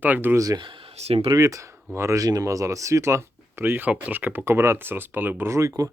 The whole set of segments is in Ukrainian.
Так, друзі, всім привіт. В гаражі нема зараз світла. Приїхав трошки покобратися, розпалив буржуйку.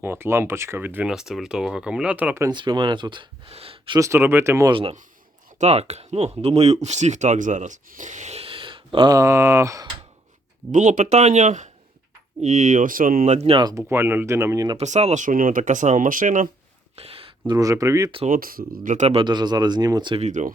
От, лампочка від 12 вольтового акумулятора, в принципі, у мене тут. Щось то робити можна. Так, ну, думаю, у всіх так зараз. А, було питання. І ось на днях буквально людина мені написала, що у нього така сама машина. Друже, привіт. От для тебе я даже зараз зніму це відео.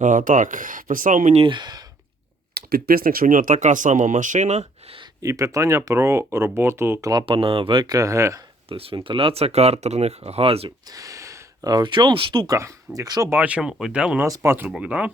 Так, писав мені підписник, що в нього така сама машина, і питання про роботу клапана ВКГ, тобто вентиляція картерних газів. В чому штука? Якщо бачимо, йде у нас патрубок. Да?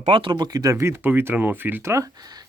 Патрубок йде від повітряного фільтра,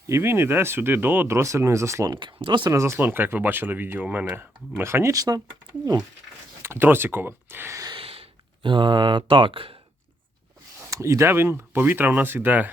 і він йде сюди до дросельної заслонки. Дросельна заслонка, як ви бачили в відео, у мене механічна, ну, тросикова. А, так. Іде він, повітря у нас йде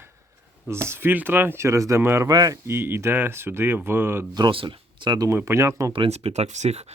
з фільтра через ДМРВ і йде сюди в дросель. Це, думаю, понятно. В принципі, так в всіх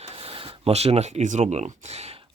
машинах і зроблено.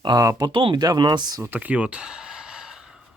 А потім йде в нас такий от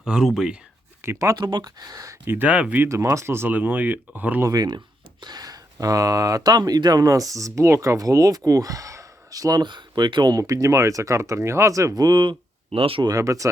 грубий такий патрубок, йде від маслозаливної горловини. А, там йде в нас з блока в головку шланг, по якому піднімаються картерні гази в нашу ГБЦ.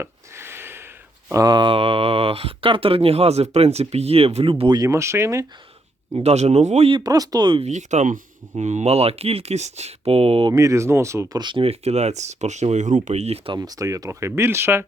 А, картерні гази, в принципі, є в будь-якої машини, навіть нової, просто їх там мала кількість. По мірі зносу поршневих кілець поршневої групи їх там стає трохи більше.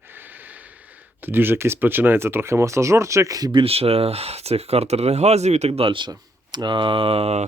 Тоді вже якийсь починається трохи масажорчик, більше цих картерних газів і так далі. А,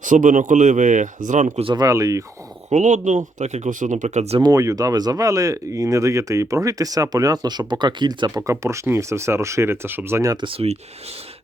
Особливо, коли ви зранку завели її холодну, так як ось, наприклад, зимою да, ви завели і не даєте їй прогрітися, понятно, що поки кільця, поки поршні, все все розшириться, щоб зайняти свій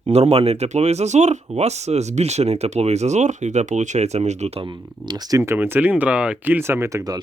нормальний тепловий зазор, у вас е, збільшений тепловий зазор, йде, виходить, між там, стінками циліндра, кільцями і так далі.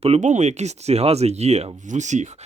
По-любому, якісь ці гази є в усіх.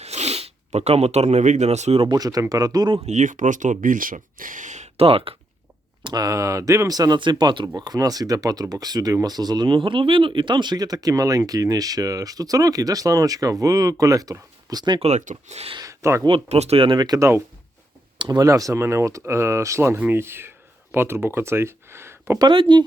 Поки мотор не вийде на свою робочу температуру, їх просто більше. Так. Е, Дивимося на цей патрубок. У нас йде патрубок сюди в маслозаливну горловину, і там ще є такий маленький нижче штуцерок, йде шлангочка в колектор. Пустний колектор. Так, от просто я не викидав. Валявся в мене от, е, шланг мій патрубок оцей попередній,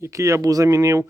який я був замінив. Е,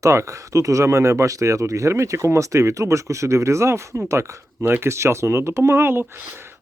так, тут уже мене, бачите, я тут і герметиком мастив, і трубочку сюди врізав. Ну так, на якийсь час воно допомагало.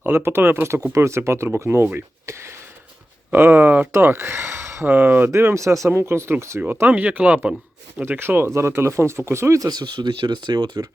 Але потім я просто купив цей патрубок новий. Е, так, е, дивимося саму конструкцію. От там є клапан. От Якщо зараз телефон сфокусується сюди через цей отвір,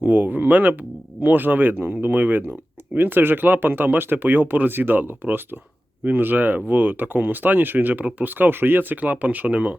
о, мене можна видно, думаю, видно. Він цей вже клапан, там, бачите, його пороз'їдало просто. Він вже в такому стані, що він вже пропускав, що є цей клапан, що нема.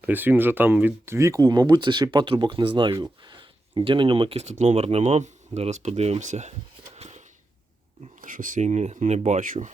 Тобто він вже там від віку, мабуть, це ще й патрубок, не знаю. Де на ньому якийсь тут номер нема. Зараз подивимося. Щось я не, не бачу.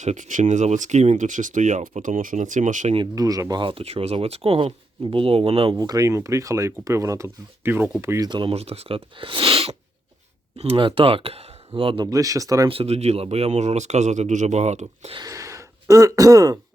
Ще чи не заводський він тут ще стояв, тому що на цій машині дуже багато чого заводського було. Вона в Україну приїхала і купив, вона тут півроку поїздила, можна так сказати. Е, Так, ладно, ближче стараємося до діла, бо я можу розказувати дуже багато.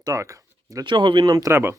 так, для чого він нам треба?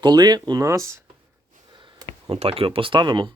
Коли у нас. Отак його поставимо.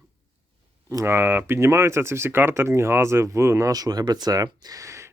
е, Піднімаються ці всі картерні гази в нашу ГБЦ.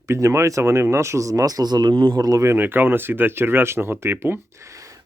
Піднімаються вони в нашу маслозаливну горловину, яка в нас йде черв'ячного типу.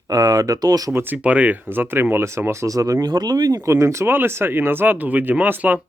Е, Для того, щоб ці пари затримувалися в маслозаливній горловині, конденсувалися і назад у виді масла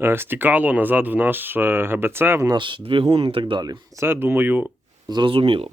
е, стікало назад в наш е, ГБЦ, в наш двигун і так далі. Це, думаю, зрозуміло.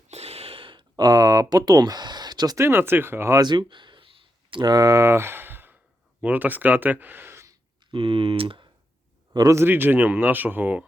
Потім частина цих газів, можна так сказати, розрідженням нашого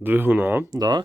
двигуна, да,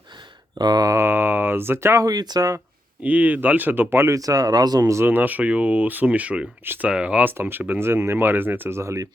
а, затягується і далі допалюється разом з нашою сумішою. Чи це газ там, чи бензин, нема різниці взагалі.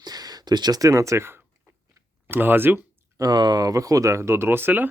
Тобто частина цих газів а, виходить до дроселя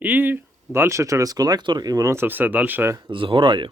і далі через колектор, і воно це все далі згорає.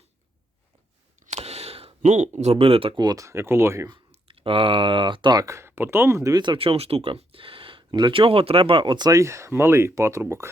Ну, зробили таку от екологію. А, так, потім дивіться, в чому штука. Для чого треба оцей малий патрубок?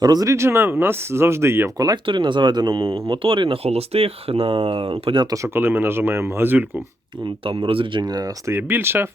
Розріджена в нас завжди є в колекторі на заведеному моторі, на холостих. На... Понятно, що коли ми нажимаємо газюльку, там розрідження стає більше.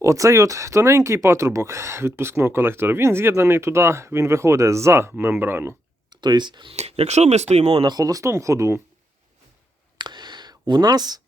Оцей от тоненький патрубок відпускного колектора, він з'єднаний туди, він виходить за мембрану. Тобто, якщо ми стоїмо на холостому ходу, у нас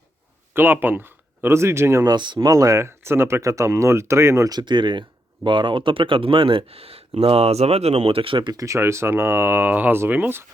клапан, розрідження в нас мале, це, наприклад, там 0,3-0,4 бара. От, наприклад, в мене на заведеному, от якщо я підключаюся на газовий мозг,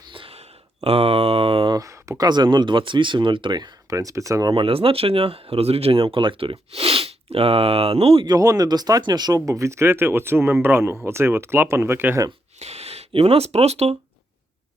е- показує 0,28-0,3. В принципі, це нормальне значення розрідження в колекторі. Е, ну, Його недостатньо, щоб відкрити оцю мембрану, оцей от клапан ВКГ. І в нас просто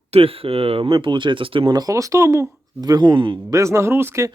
тих, е, ми, виходить, стоїмо на холостому, двигун без нагрузки,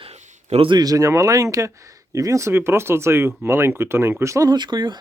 розрідження маленьке, і він собі просто цією маленькою тоненькою шлангочкою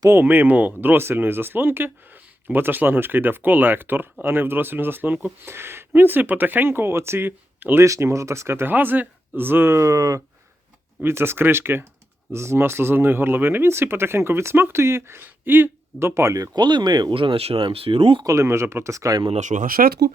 помимо дросельної заслонки, бо ця шлангочка йде в колектор, а не в дросельну заслонку. Він собі потихеньку оці лишні, можна так сказати, гази з, від з кришки з маслозавної горловини, він собі потихеньку відсмактує і допалює. Коли ми вже починаємо свій рух, коли ми вже протискаємо нашу гашетку,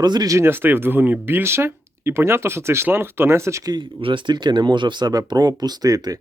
розрідження стає в двигуні більше, і понятно, що цей шланг тонесечкий вже стільки не може в себе пропустити.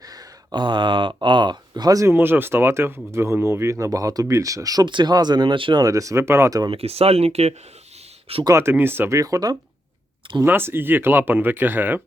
А, а газів може вставати в двигунові набагато більше. Щоб ці гази не починали десь випирати вам якісь сальники, шукати місце виходу, у нас і є клапан ВКГ,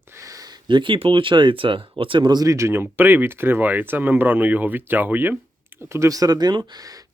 який, виходить, оцим розрідженням привідкривається, мембрану його відтягує туди всередину.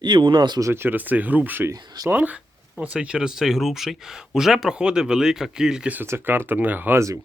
І у нас уже через цей грубший шланг, оцей через цей грубший, уже проходить велика кількість оцих картерних газів.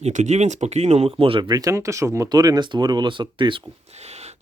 І тоді він спокійно їх може витягнути, щоб в моторі не створювалося тиску.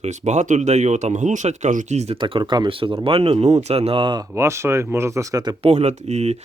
Тобто багато людей його там глушать, кажуть, їздять так роками, все нормально. Ну, це на ваш, можна сказати, погляд і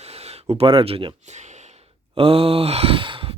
упередження.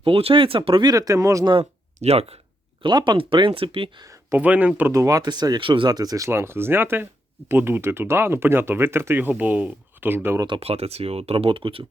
Получається, провірити можна як? Клапан, в принципі, повинен продуватися, якщо взяти цей шланг, зняти, подути туди. Ну, понятно, витерти його, бо хто ж буде в рота пхати цю отработку цю.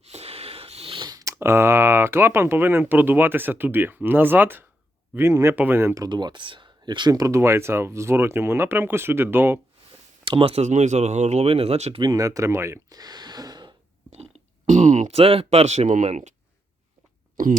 А, клапан повинен продуватися туди. Назад він не повинен продуватися. Якщо він продувається в зворотньому напрямку сюди до маслозної горловини, значить він не тримає. Це перший момент.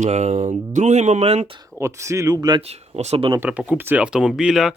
Е, Другий момент: от всі люблять, особливо при покупці автомобіля,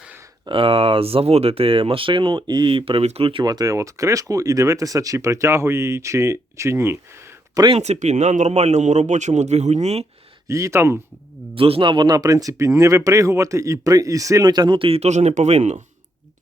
заводити машину і привідкручувати от кришку і дивитися, чи притягує її, чи, чи ні. В принципі, на нормальному робочому двигуні її там должна вона, в принципі, не випригувати і при, і сильно тягнути її теж не повинно.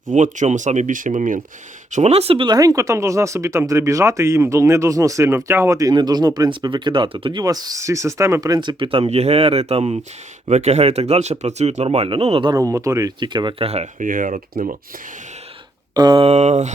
От в чому найбільший момент. Що вона собі легенько там должна собі там дребіжати, їм не должно сильно втягувати і не должно, в принципі, викидати. Тоді у вас всі системи, в принципі, там ЄГР, там ВКГ і так далі працюють нормально. Ну, на даному моторі тільки ВКГ, ЄГР тут нема. Е,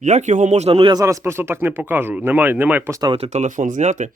як його можна, ну я зараз просто так не покажу. Немає, немає поставити телефон зняти. Е,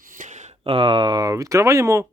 відкриваємо,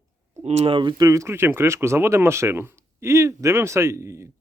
м, від, відкрутимо кришку, заводимо машину і дивимося,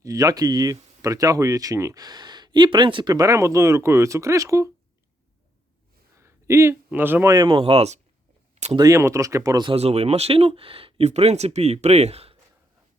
як її притягує чи ні. І, в принципі, беремо одною рукою цю кришку і нажимаємо газ. Даємо трошки порозгазовуємо машину. І, в принципі, при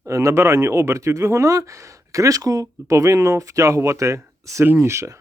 е, набиранні обертів двигуна кришку повинно втягувати сильніше.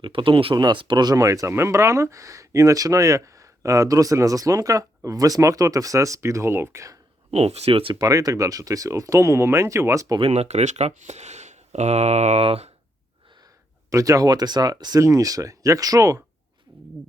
Тобто, Тому що в нас прожимається мембрана і починає е, дросельна заслонка висмактувати все з-під головки. Ну, всі оці пари і так далі. Тобто, в тому моменті у вас повинна кришка е, притягуватися сильніше. Якщо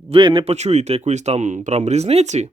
ви не почуєте якоїсь там прям різниці,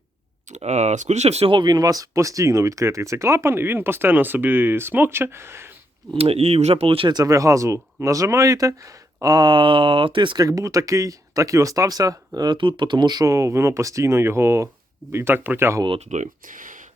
е, скоріше всього, він у вас постійно відкритий цей клапан, і він постійно собі смокче. І вже, виходить, ви газу нажимаєте, а тиск як був такий, так і остався е, тут, тому що воно постійно його і так протягувало туди.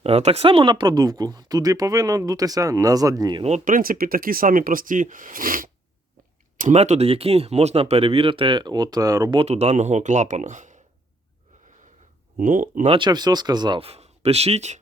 Е, Так само на продувку. Туди повинно дутися на задні. Ну, от, в принципі, такі самі прості методи, які можна перевірити от, е, роботу даного клапана. Ну, наче все сказав. Пишіть,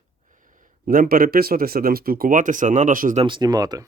будемо переписуватися, будемо спілкуватися, треба щось будемо знімати.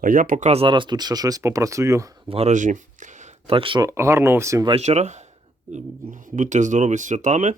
А я поки зараз тут ще щось попрацюю в гаражі. Так що гарного всім вечора. Будьте здорові з святами.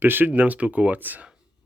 Пишіть, будемо спілкуватися.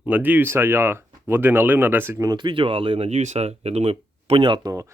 Надіюся, я води налив на 10 минут відео, але надіюся, я думаю, понятно,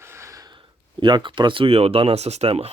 як працює дана система.